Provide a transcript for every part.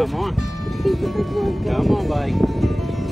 Come on. Come on, buddy.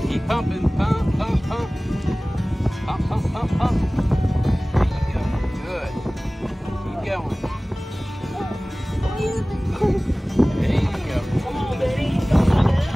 Keep pumping. Pump, pump, pump. Pump, pump, pump, pump. There you go. Good. Keep going. There you go. Come on, baby. Come on, man.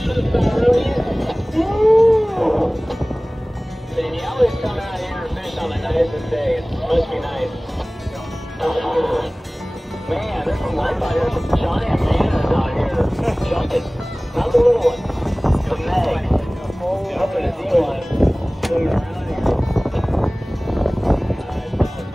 Should have you always come out here and fish on the nicest days. Must be nice. Man, there's some life out here. Some giant bananas out here. Jumping. Not the little one.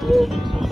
The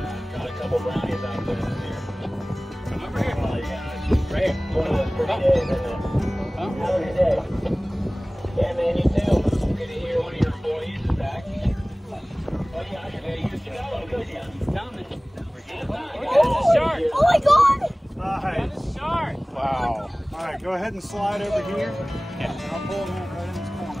right, go ahead and slide over here. Yeah. And I'll pull him out right in this corner.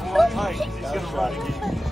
Hold on tight. He's gonna run again.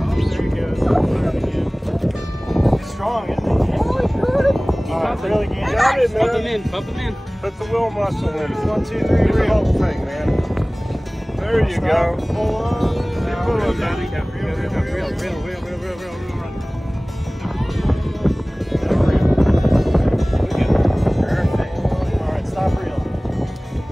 Oh, there he goes. Run again. He's strong, isn't he? Oh my god! All right, really good. Got it, Pump him man. in. Pump him in. Put the wheel muscle in. One, two, three, Do the reel. whole thing, man. There you go. Pull on. Now Pull reel on. down. Reel, reel, reel, reel,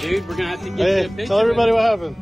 Dude, we're gonna have to get Hey, you a picture. tell everybody what happened.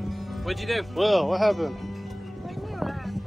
What'd you do? Will, what happened?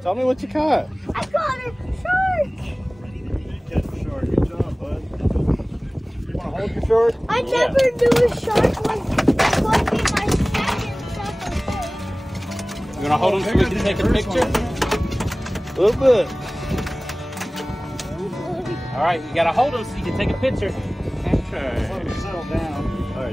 Tell me what you caught. I got a shark! Good catch for shark. Good job, bud. You want to hold your shark? I never knew a shark was going to be my second second You wanna hold him so we can take a picture? A little bit. All right, you gotta hold him so you can take a picture. Let Okay.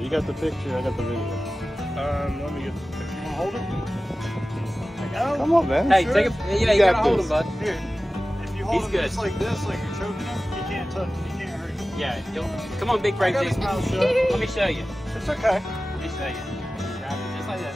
Him. All right, you got the picture. I got the video. Um, let me get the picture. hold it? Come on, man. Hey, Sure. take a. Yeah, you, You gotta got hold this. him, bud. Here, if you hold He's him good. just like this, like you're choking him, he can't touch, it. he can't hurt you. Yeah, you'll, come on, big I break. got his dude. mouth shut. Let me show you. It's okay. Let me show you. Grab it just like that.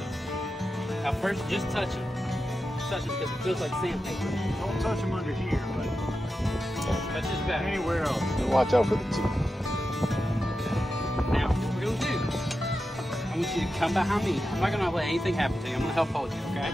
Now first, just touch him. Touch him because it feels like sandpaper. Don't touch him under here, but Touch his back. anywhere else. Watch out for the teeth. Want you to come behind me. I'm not gonna let anything happen to you. I'm gonna help hold you, okay?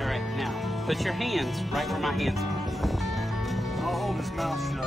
All right, now put your hands right where my hands are. I'll hold his mouth shut.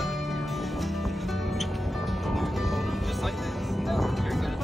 Hold him just like this. You're good.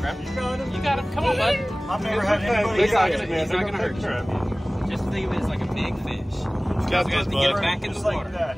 Grab You got him. You got him. Come on, bud. I've never had anybody He's not gonna, me. he's not gonna hurt you. Just think of it as like a big fish. Got You have to get back in the like water. that.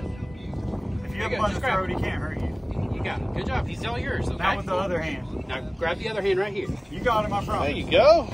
If you have him by just the throat, he can't hurt you. You got him. Good job. He's all yours. Okay. Now with the other hand. Now grab the other hand right here. You got him, my promise. There you go.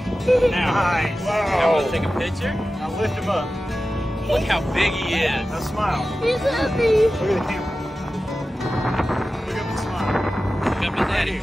Now, Nice. now we'll take a picture. Now lift him up. Look how big he is. Now smile. He's happy. Look at the camera. Look up and smile. Look up at daddy.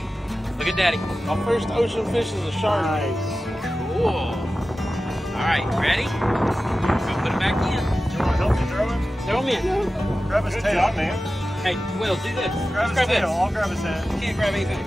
Look at daddy. My first ocean fish is a shark. Nice. Cool. All right, ready? Go put it back in. You want to help me throw him? Throw him in. Grab his Good tail. job, man. Hey, Will, do this. Grab Just his tail. this. I'll grab his head. You can't grab anything.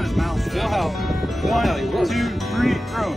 Got his mouth shut. Feel. One, two, three, throw.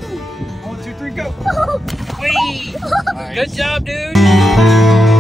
One, two, three, go. Whee! Nice. Good job, dude.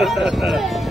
Gracias.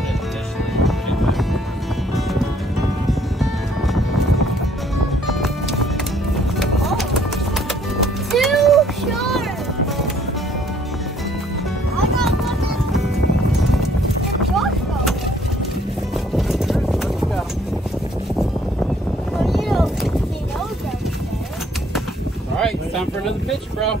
time for another pitch, bro.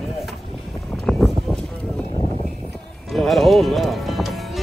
Yeah. You know how to hold it now. See,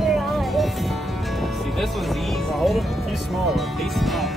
here on See, this one's easy. Now hold him. He's smaller. He's small.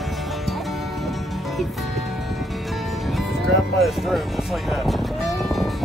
Just grab him by his throat, just like that.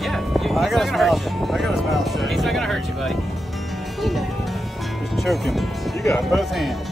Yeah, you, he's I got his gonna hurt mouth. you. I got his mouth shut. He's not gonna hurt you, buddy. He knows. Just choke him. You got both hands.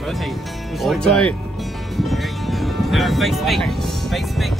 So it's easy. Just Hold like tight. Now face me. Face me. That.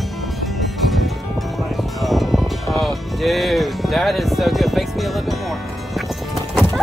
Nice job. Oh, dude, that is so good. Face me a little bit more. It's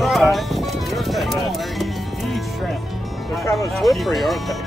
alright. You're okay, man. He shrimp. They're kind of slippery, aren't they?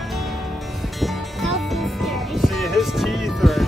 Now he's scary. See, his teeth are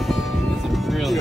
really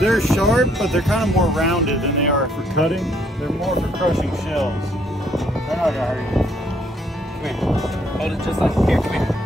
they're sharp, but they're kind of more rounded than they are for cutting. They're more for crushing shells. They're not gonna hurt you. Come here. Hold it just like here. Come here.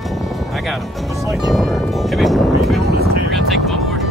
Got him. Just like you were. Come here. Come You here. hold his We're gonna take one more.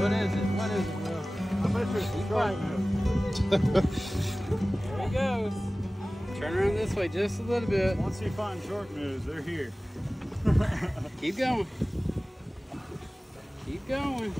What is it? What is it, bro? I bet you it's Keep sharp There he goes. Turn around this way just a little bit. Once you find short nose, they're here. Keep going. Keep going.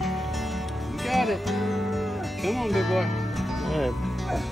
You got it. Come on, big boy. All right.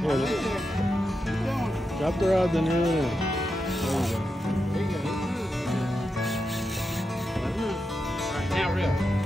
Here, look. there. Keep going. drop the rod, then reel it in. There you go. There you go. Let. All right, now reel.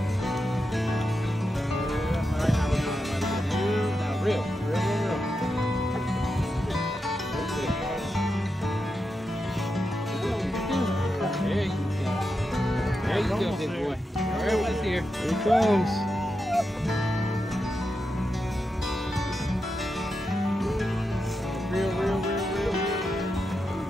Here.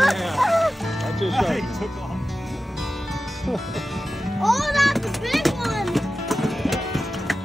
Yeah. That's your Hey, shark. took off. Oh, that's a big one.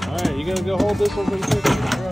All right, you gonna go hold this one for the picture?